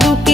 tú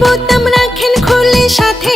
বোতাম রাখেন খুলে সাথে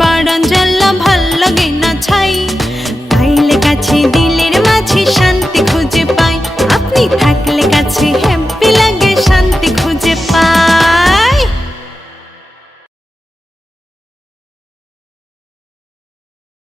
বাড়ান জ্বালা ভালো লাগে না ছাই। পাইলে কাছে দিলে